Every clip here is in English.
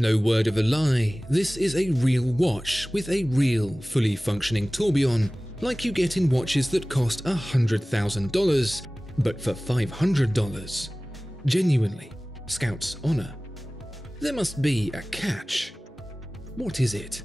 No word of a lie, this is a real watch with a real, fully functioning tourbillon, like you get in watches that cost $100,000, but for $500. Genuinely, Scout's honour. There must be a catch. What is it?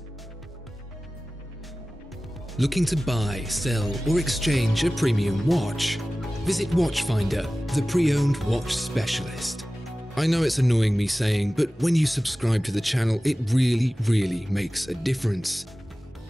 Looking to buy, sell, or exchange a premium watch? Visit Watchfinder, the pre owned watch specialist. I know it's annoying me saying, but when you subscribe to the channel, it really, really makes a difference.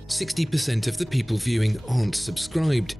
60% of the people viewing aren't subscribed,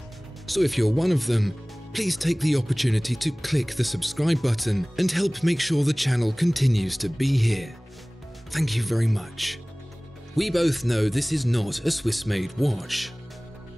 so if you're one of them, please take the opportunity to click the subscribe button and help make sure the channel continues to be here. Thank you very much. We both know this is not a Swiss made watch.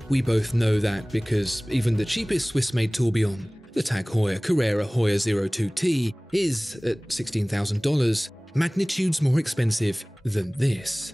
We both know that because even the cheapest Swiss made tourbillon, the Tag Heuer Carrera Heuer 02T, is, at $16,000, magnitudes more expensive than this.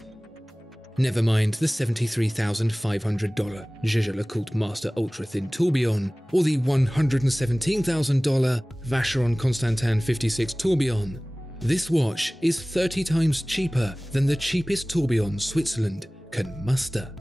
Never mind the $73,500 Jaeger-LeCoultre Master Ultra Thin Tourbillon or the $117,000 Vacheron Constantin 56 Tourbillon. This watch is 30 times cheaper than the cheapest tourbillon Switzerland can muster.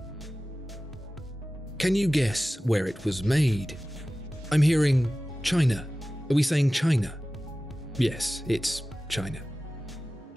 Can you guess where it was made? I'm hearing China. Are we saying China? Yes, it's China.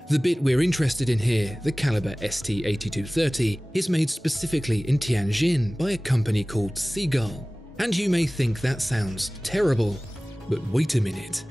The bit we're interested in here, the caliber ST8230, is made specifically in Tianjin by a company called Seagull. And you may think that sounds terrible, but wait a minute.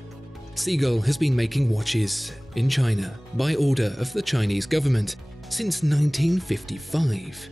Seagull has been making watches in China by order of the Chinese government since 1955.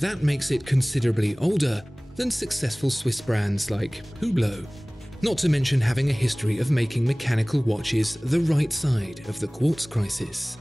That makes it considerably older than successful Swiss brands like Hublot, not to mention having a history of making mechanical watches the right side of the quartz crisis.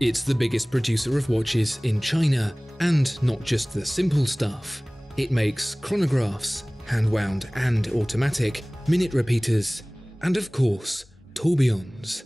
It's the biggest producer of watches in China, and not just the simple stuff. It makes chronographs, hand wound and automatic, minute repeaters, and of course, tourbillons.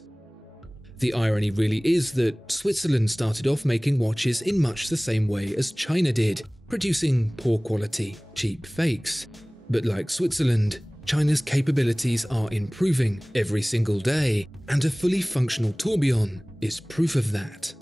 The irony really is that Switzerland started off making watches in much the same way as China did, producing poor quality, cheap fakes. But like Switzerland, China's capabilities are improving every single day, and a fully functional tourbillon is proof of that.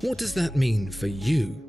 What does that mean for you?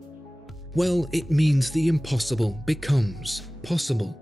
Well, it means the impossible becomes possible.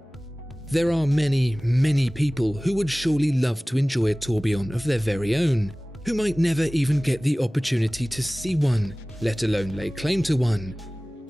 There are many, many people who would surely love to enjoy a tourbillon of their very own, who might never even get the opportunity to see one, let alone lay claim to one,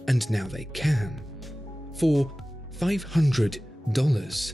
and now they can. For $500,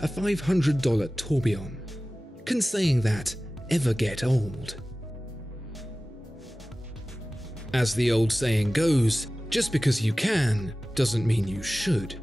a $500 tourbillon. Can saying that ever get old? As the old saying goes, just because you can doesn't mean you should.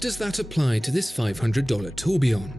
Does that apply to this $500 tourbillon?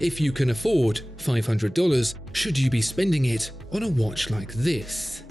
If you can afford $500, should you be spending it on a watch like this?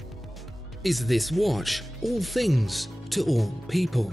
Is this watch all things to all people?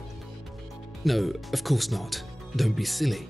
No, of course not. Don't be silly.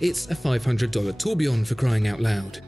It's a $500 tourbillon for crying out loud.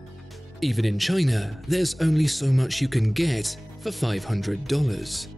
Even in China, there's only so much you can get for $500.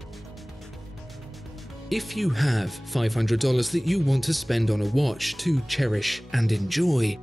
If you have $500 that you want to spend on a watch to cherish and enjoy,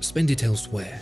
spend it elsewhere.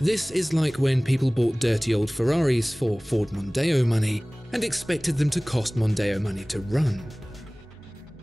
This is like when people bought dirty old Ferraris for Ford Mondeo money and expected them to cost Mondeo money to run.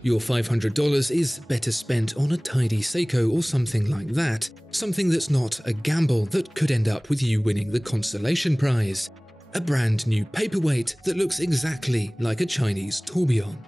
Your $500 is better spent on a tidy Seiko or something like that, something that's not a gamble that could end up with you winning the consolation prize, a brand new paperweight that looks exactly like a Chinese tourbillon.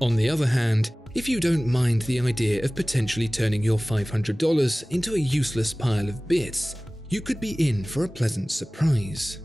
On the other hand, if you don't mind the idea of potentially turning your $500 into a useless pile of bits, you could be in for a pleasant surprise.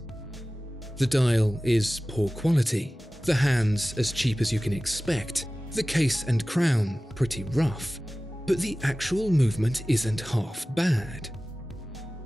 The dial is poor quality, the hands as cheap as you can expect, the case and crown pretty rough, but the actual movement isn't half bad.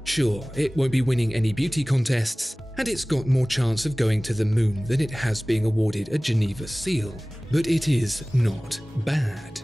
Sure, it won't be winning any beauty contests, and it's got more chance of going to the moon than it has being awarded a Geneva Seal, but it is not bad.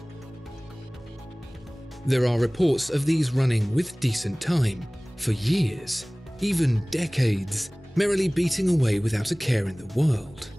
There are reports of these running with decent time, for years, even decades, merrily beating away without a care in the world.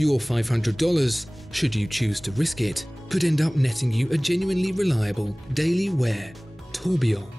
Your $500, should you choose to risk it, could end up netting you a genuinely reliable daily wear tourbillon.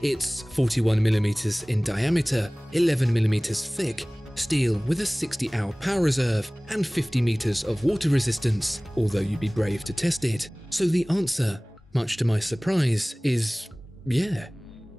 It's 41mm in diameter, 11mm thick, steel with a 60 hour power reserve and 50 meters of water resistance, although you'd be brave to test it. So the answer, much to my surprise, is yeah.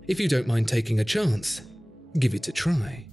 If you don't mind taking a chance, give it a try.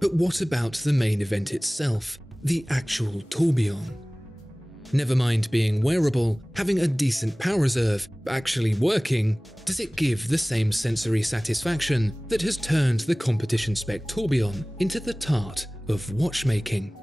But what about the main event itself, the actual tourbillon? Never mind being wearable, having a decent power reserve, actually working, does it give the same sensory satisfaction that has turned the competition spec tourbillon into the tart of watchmaking?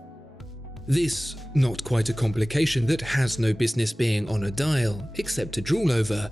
This, not quite a complication that has no business being on a dial except to drool over,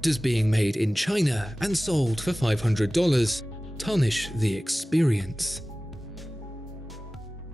does being made in China and sold for $500 tarnish the experience.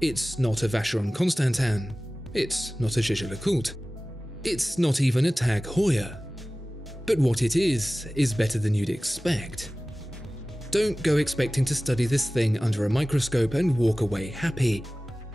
It's not a Vacheron Constantin, it's not a Jaeger-LeCoultre. It's not even a Tag Heuer. But what it is, is better than you'd expect. Don't go expecting to study this thing under a microscope and walk away happy.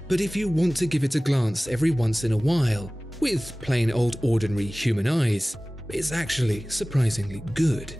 But if you want to give it a glance every once in a while, with plain old ordinary human eyes, it's actually surprisingly good.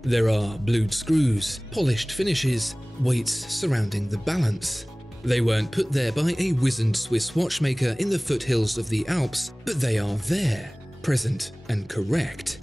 There are blued screws, polished finishes, weights surrounding the balance, they weren't put there by a wizened Swiss watchmaker in the foothills of the Alps, but they are there, present and correct.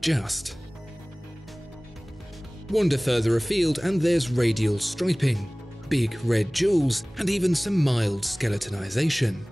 Just. Wander further afield and there's radial striping, big red jewels, and even some mild skeletonization.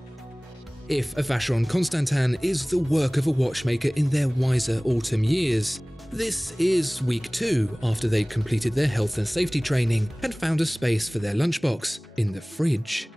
If a Vacheron Constantin is the work of a watchmaker in their wiser autumn years, this is week two after they'd completed their health and safety training and found a space for their lunchbox in the fridge.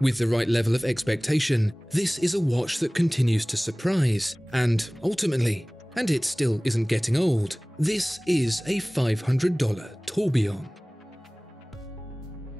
With the right level of expectation, this is a watch that continues to surprise, and ultimately, and it still isn't getting old, this is a $500 tourbillon.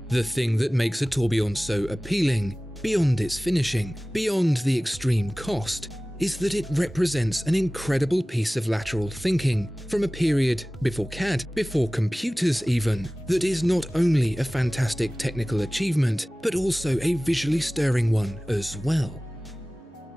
The thing that makes a tourbillon so appealing, beyond its finishing, beyond the extreme cost, is that it represents an incredible piece of lateral thinking from a period before CAD, before computers even, that is not only a fantastic technical achievement, but also a visually stirring one as well.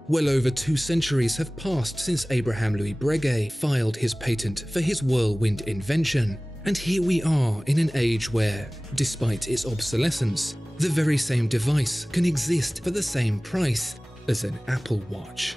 Well over two centuries have passed since Abraham Louis Breguet filed his patent for his whirlwind invention, and here we are in an age where, despite its obsolescence, the very same device can exist for the same price as an Apple Watch.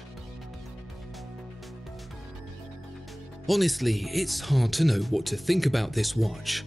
Honestly, it's hard to know what to think about this watch.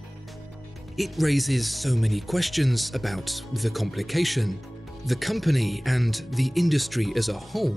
It raises so many questions about the complication, the company, and the industry as a whole.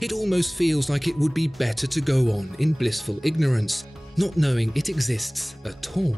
It almost feels like it would be better to go on in blissful ignorance, not knowing it exists at all.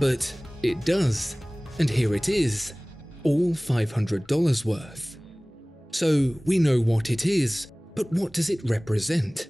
But it does, and here it is, all $500 worth. So we know what it is, but what does it represent?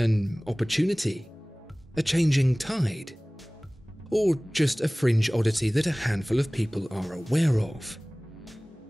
An opportunity? A changing tide? Or just a fringe oddity that a handful of people are aware of?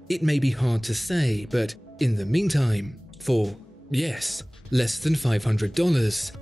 It may be hard to say, but in the meantime, for, yes, less than $500,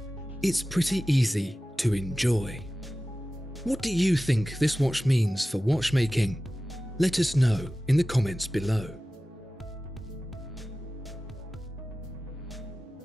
it's pretty easy to enjoy. What do you think this watch means for watchmaking? Let us know in the comments below.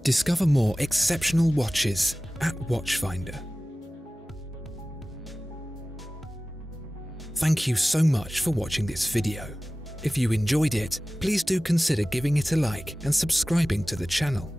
Discover more exceptional watches at Watchfinder. Thank you so much for watching this video. If you enjoyed it, please do consider giving it a like and subscribing to the channel.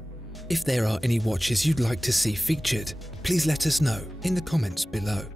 If there are any watches you'd like to see featured, please let us know in the comments below.